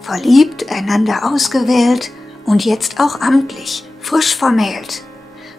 verliebt, einander ausgewählt und jetzt auch amtlich, frisch vermählt.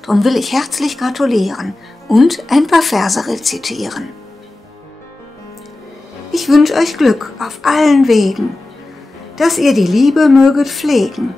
Drum will ich herzlich gratulieren und ein paar Verse rezitieren. Ich wünsche euch Glück auf allen Wegen, dass ihr die Liebe möget pflegen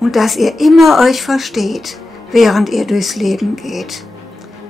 und dass ihr immer euch versteht, während ihr durchs Leben geht,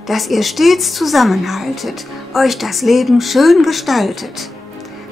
dass ihr stets zusammenhaltet, euch das Leben schön gestaltet,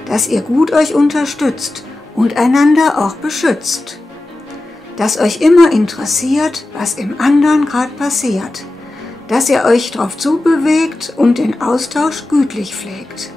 dass ihr gut euch unterstützt und einander auch beschützt, dass euch immer interessiert, was im anderen grad passiert, dass ihr euch drauf zubewegt und den Austausch gütlich pflegt,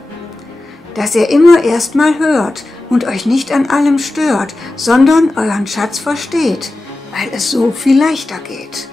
dass ihr immer erstmal hört und euch nicht an allem stört, sondern euren Schatz versteht, weil es so viel leichter geht,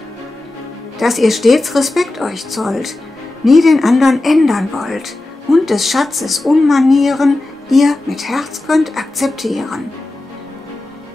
dass ihr stets Respekt euch zollt, nie den anderen ändern wollt und des Schatzes Unmanieren ihr mit Herz könnt akzeptieren.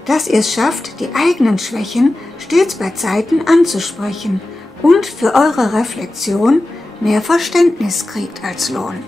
Dass ihr es schafft, die eigenen Schwächen stets bei Zeiten anzusprechen und für eure Reflexion mehr Verständnis kriegt als Lohn.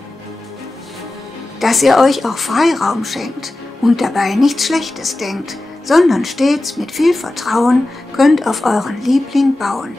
Dass ihr euch auch Freiraum schenkt und dabei nichts Schlechtes denkt, sondern stets mit viel Vertrauen könnt auf euren Liebling bauen.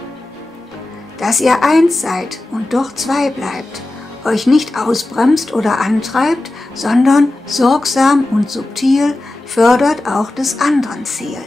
Dass ihr eins seid und doch zwei bleibt, euch nicht ausbremst oder antreibt, sondern sorgsam und subtil fördert auch des anderen Ziel.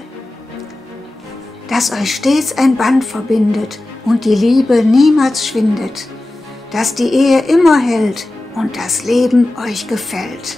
Dass euch stets ein Band verbindet und die Liebe niemals schwindet, dass die Ehe immer hält und das Leben euch gefällt.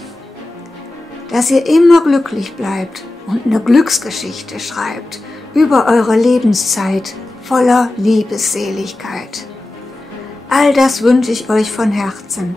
Dass ihr immer glücklich bleibt und eine Glücksgeschichte schreibt über eure Lebenszeit voller Liebesseligkeit. All das wünsche ich euch von Herzen.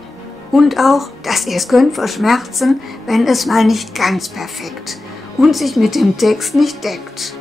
Und auch, dass ihr es könnt verschmerzen, wenn es mal nicht ganz perfekt und sich mit dem Text nicht deckt.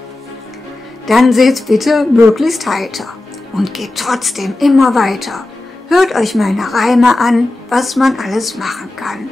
Dann seht's bitte möglichst heiter und geht trotzdem immer weiter. Hört euch meine Reime an, was man alles machen kann.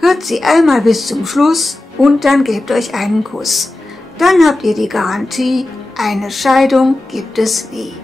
Hört sie einmal bis zum Schluss und dann gebt euch einen Kuss. Dann habt ihr die Garantie, eine Scheidung gibt es nie.